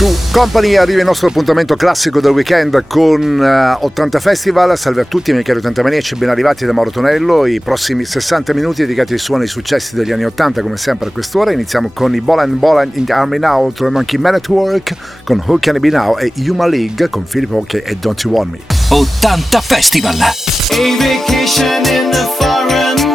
Su Company arriva il nostro appuntamento classico del weekend con eh, 80 Festival. Salve a tutti, miei cari 80 maniaci, ben arrivati da Mauro Tonello. I prossimi 60 minuti dedicati ai suoni e ai successi degli anni 80, come sempre a quest'ora. Iniziamo con i Bolan Bolan in Army Now, troviamo Monkey Man at Work con Who Can I Be Now e Yuma League con Filippo Occhi e Don't You Want Me. 80 Festival! A vacation in the foreign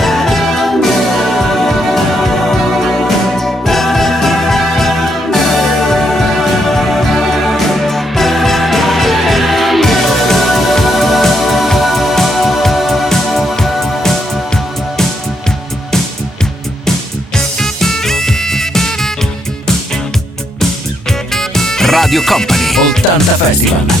festival.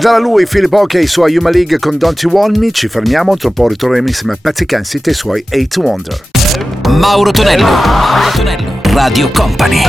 già da lui Philip Hockey e i suoi Human League con Don't You Want Me. Ci fermiamo, tra poco ritorneremo insieme a Patti Kensit e i suoi 8 Wonder. Mauro Tonello, Mauro Tonello, Radio Company.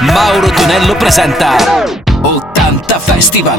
Mauro Tonello presenta 80 Festival.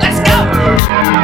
Let's go!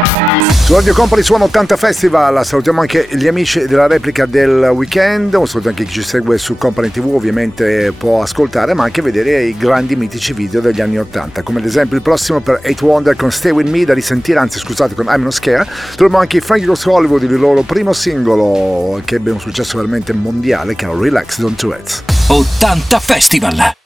Su Radio Company Suono 80 Festival, salutiamo anche gli amici della replica del weekend, un saluto anche chi ci segue su Company TV, ovviamente può ascoltare ma anche vedere i grandi mitici video degli anni 80, come ad esempio il prossimo per 8 Wonder con Stay With Me, da risentire, anzi scusate con I'm Not Scare, troviamo anche i Frankie Goes Hollywood, il loro primo singolo che ebbe un successo veramente mondiale, che era Relax Don't Tourette's. 80 Festival!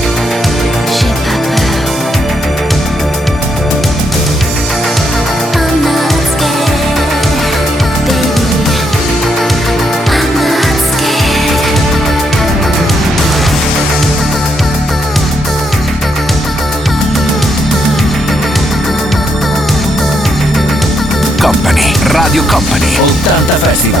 Company 80 Festival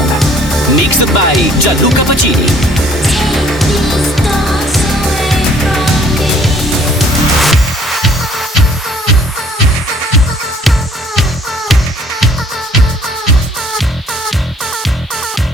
Mixed by Gianluca Pacini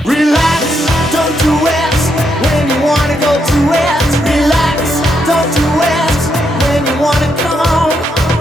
Relax, don't do it when you wanna go to it. Relax, don't do it when you wanna come.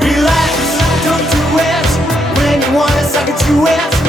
Relax, don't do it when you wanna suck it.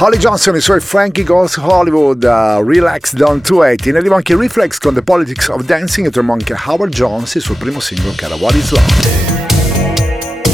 Holly Johnson e i suoi Frankie Goes Hollywood, uh, Relax Down to 80. Ne arriva anche Reflex con The Politics of Dancing e troviamo anche Howard Jones e il suo primo singolo che era What Is Love.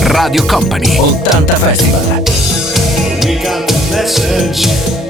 Radio Company 80 Festival. We got the message.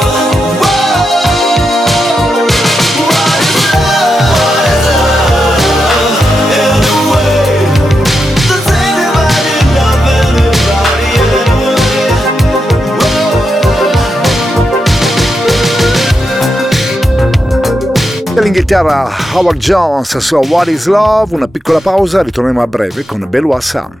chitarra Howard Jones su What is Love, una piccola pausa, ritorniamo a breve con Belu Assam.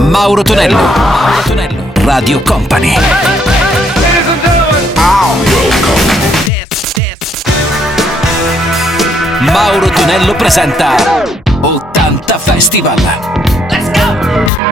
Mauro Tonello, Mauro Tonello, Radio Company. Mauro Tonello presenta 80 Festival. Let's go!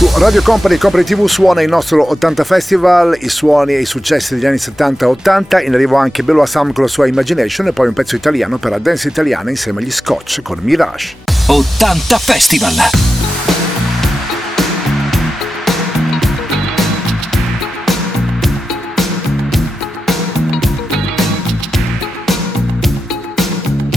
Su Radio Company Company TV suona il nostro 80 Festival, i suoni e i successi degli anni 70-80, in arrivo anche Bello Assam con la sua Imagination e poi un pezzo italiano per la dance italiana insieme agli Scotch con Mirage. 80 Festival!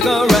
cigarette.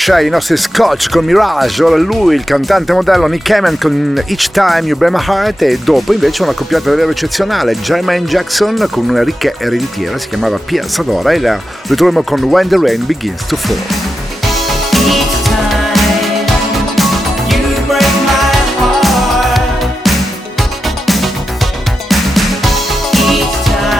Kesha, i nostri Scotch con Mirage, ora lui, il cantante modello Nick Kamen con Each Time You Break My Heart e dopo invece una coppiata davvero eccezionale, Jermaine Jackson con una ricca ereditiera, si chiamava Pia Sadora e la ritroviamo con When the Rain Begins to Fall.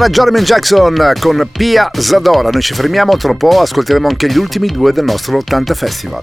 era Jorman Jackson con Pia Zadora. Noi ci fermiamo tra un po', ascolteremo anche gli ultimi due del nostro 80 Festival.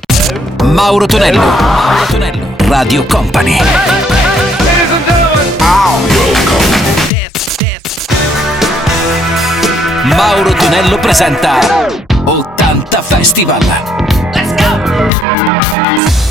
Mauro Tonello, Mauro Tonello, Radio Company. Mauro Tonello presenta 80 Festival.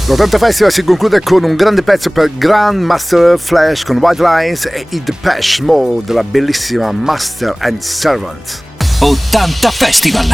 L'80 Festival si conclude con un grande pezzo per Grand Master Flash con White Lines e It Pesh Mode, la bellissima Master and Servant. 80 Festival!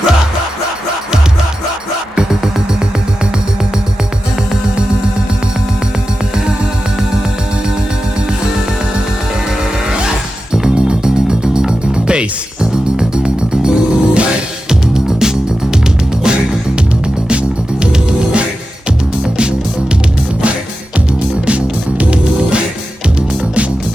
Rock.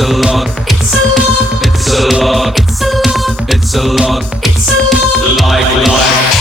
a lot. It's a lot. It's a lot. It's a lot. It's a lot. It's a lot. Like life.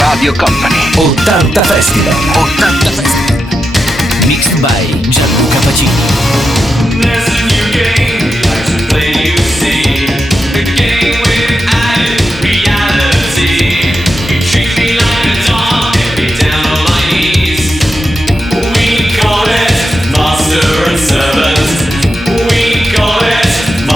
Radio Company 80 Festival 80 Festival Mixed by Gianluca Pacini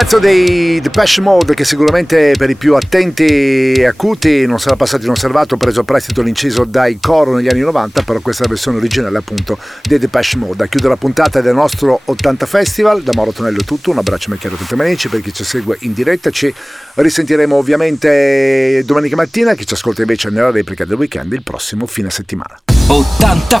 pezzo dei Depeche Mode che sicuramente per i più attenti e acuti non sarà passato inosservato, preso a prestito l'inciso dai coro negli anni 90, però questa è la versione originale appunto dei Depeche Mode. A chiudere la puntata del nostro 80 Festival, da Mauro Tonello è tutto, un abbraccio a Macchiaro Manici per chi ci segue in diretta, ci risentiremo ovviamente domenica mattina, chi ci ascolta invece nella replica del weekend il prossimo fine settimana. 80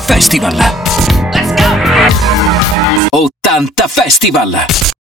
Festival. Let's go! 80 Festival.